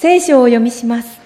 聖書をお読みします。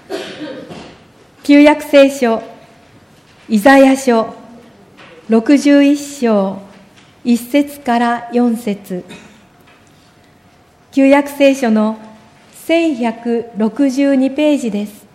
旧約聖書、イザヤ書、61章、1節から4節旧約聖書の1162ページです。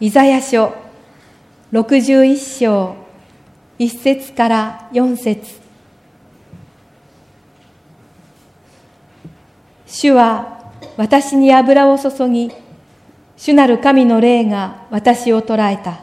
イザヤ書61章1節から4節。主は私に油を注ぎ、主なる神の霊が私を捉えた。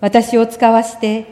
私を使わして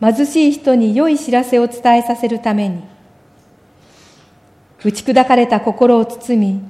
貧しい人に良い知らせを伝えさせるために、打ち砕かれた心を包み、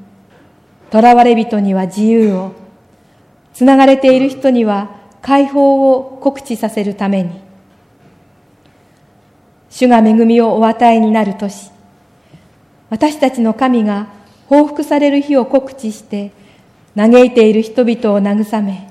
囚われ人には自由を、つながれている人には解放を告知させるために、主が恵みをお与えになる年、私たちの神が報復される日を告知して、嘆いている人々を慰め、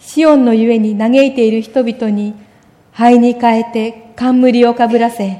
シオンのゆえに嘆いている人々に、灰に変えて冠をかぶらせ、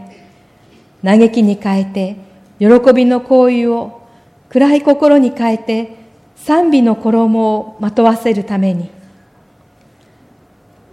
嘆きに変えて喜びの香油を、暗い心に変えて賛美の衣をまとわせるために。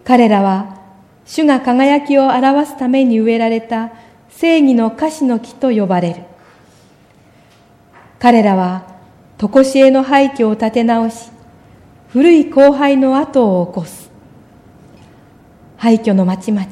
彼らは主が輝きを表すために植えられた正義の菓子の木と呼ばれる。彼らは常しえの廃墟を立て直し古い荒廃の跡を起こす。廃墟の町々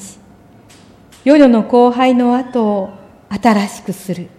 世々の荒廃の跡を新しくする。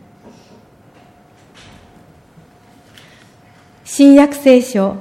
新約聖書、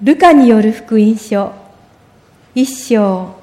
ルカによる福音書、一章、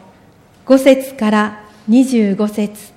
五節から二十五節。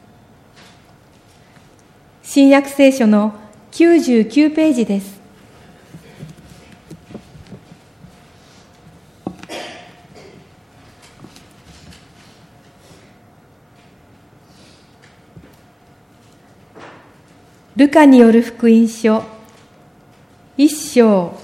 新約聖書の九十九ページです。ルカによる福音書。一章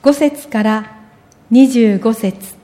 五節から二十五節。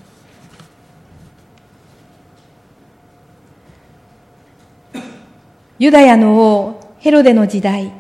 ユダヤの王ヘロデの時代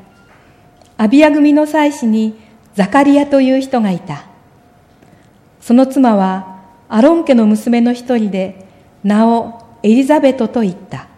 アビア組の妻子にザカリアという人がいたその妻はアロン家の娘の一人で名をエリザベトと言った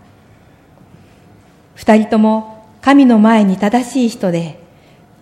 二人とも神の前に正しい人で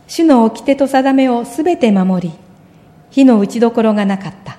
主の掟と定めをすべて守り、火の打ちどころがなかった。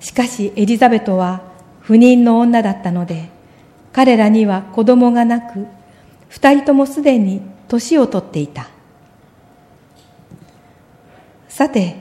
しかしエリザベトは不妊の女だったので、彼らには子供がなく、二人ともすでに年を取っていた。さて、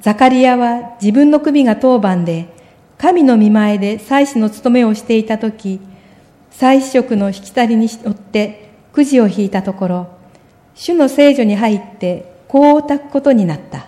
ザカリアは自分の首が当番で、神の見前で祭司の務めをしていたとき、祭司職の引き去りによってくじを引いたところ、主の聖女に入って香を焚くことになった。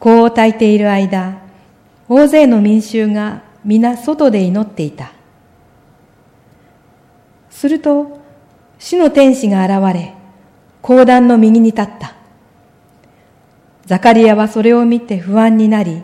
香を焚いている間、大勢の民衆が皆外で祈っていた。すると、主の天使が現れ、講談の右に立った。ザカリアはそれを見て不安になり、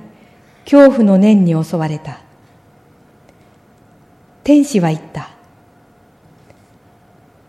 恐怖の念に襲われた。天使は言った。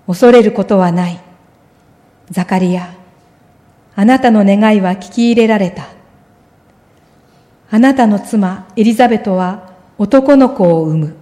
恐れることはない。ザカリア、あなたの願いは聞き入れられた。あなたの妻エリザベトは男の子を産む。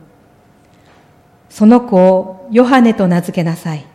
その子をヨハネと名付けなさい。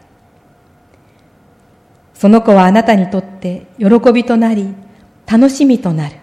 その子はあなたにとって喜びとなり、楽しみとなる。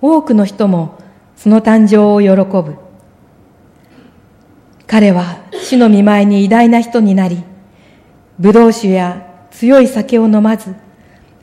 多くの人もその誕生を喜ぶ。彼は主の見舞いに偉大な人になり、葡萄酒や強い酒を飲まず、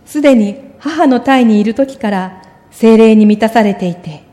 すでに母の胎にいる時から精霊に満たされていて、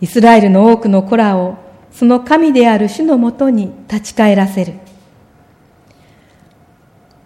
イスラエルの多くの子らをその神である主のもとに立ち返らせる。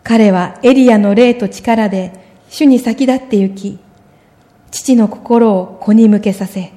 彼はエリアの霊と力で主に先立って行き、父の心を子に向けさせ、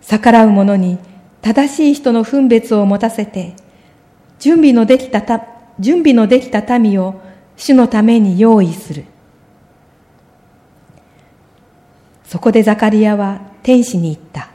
逆らう者に正しい人の分別を持たせて、準備のできたた準備のできた民を主のために用意する。そこでザカリアは天使に言った。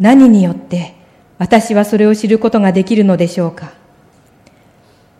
何によって私はそれを知ることができるのでしょうか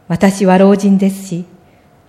私は老人ですし、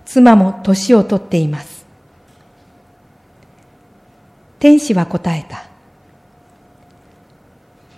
妻も年をとっています。天使は答えた。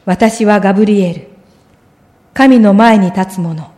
私はガブリエル、神の前に立つ者。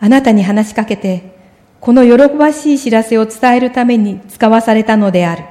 あなたに話しかけて、この喜ばしい知らせを伝えるために使わされたのである。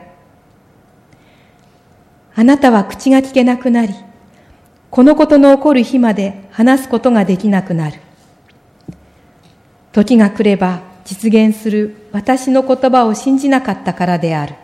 あなたは口が聞けなくなり、このことの起こる日まで話すことができなくなる。時が来れば実現する私の言葉を信じなかったからである。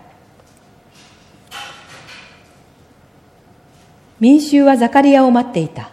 民衆はザカリアを待っていた。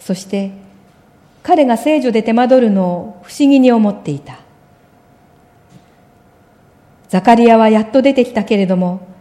そして彼が聖女で手間取るのを不思議に思っていた。ザカリアはやっと出てきたけれども、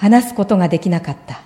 話すことができなかった。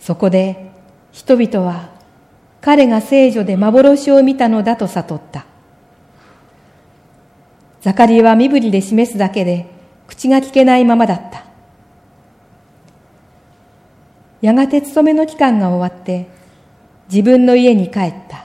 そこで人々は彼が聖女で幻を見たのだと悟った。ザカリは身振りで示すだけで口が聞けないままだった。やがて勤めの期間が終わって自分の家に帰った。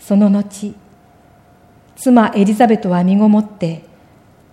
その後、妻エリザベトは身ごもって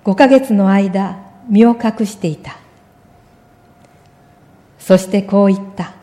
5ヶ月の間身を隠していた。そしてこう言った。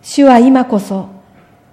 主は今こそ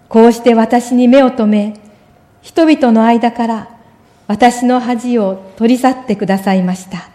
こうして私に目を留め、人々の間から私の恥を取り去ってくださいました。